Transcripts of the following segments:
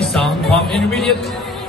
Song Pom Intermediate.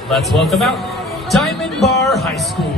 Let's welcome out Diamond Bar High School.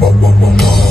Whoa, whoa.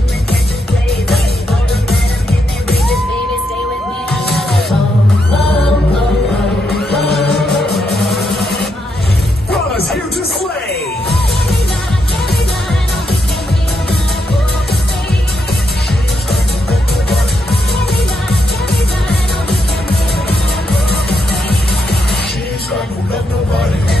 Love nobody.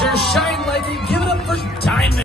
sure shine like it. Give it up for Diamond.